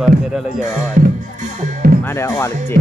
ก่อนเสร็จแล้วเราจะเอามาเดี๋ยวอ่อนเลยจี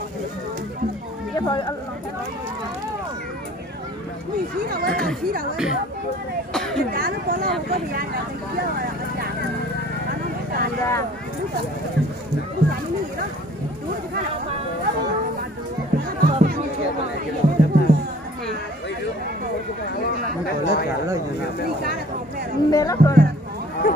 rồi. Cái thôi ăn Mì xí đâu ấy, mì xí đâu ấy. Cá nó có lâu không có thì ăn là thịt chưa mà là ăn chả. Nó nó mới chả ra. Nó chả nó chả như gì đó. Thì khác. Nó rồi trả lời như nào Mà bây giờ thì nó vô để hồi để nó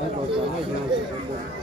Nó cứ lo nó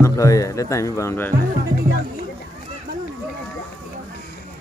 sẽ lời lấy tay mới vào về này đi giao đi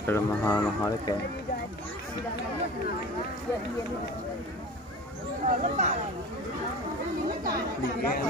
rồi mà họ mà họ lấy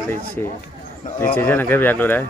lì xì lì xì cho là cái việc rồi đấy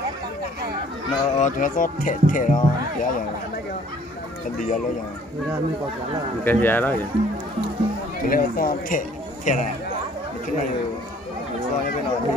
nó chúng nó có thể thể nó giá rồi. Nó đi ra rồi. Cái giá đó vậy cái này nó có thể thể này cái này so với bên nó thì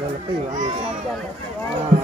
Rồi. Là cái gì bạn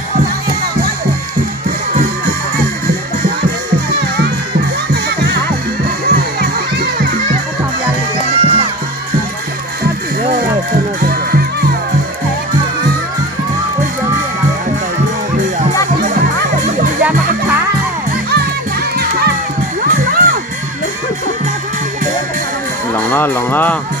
冷了冷了。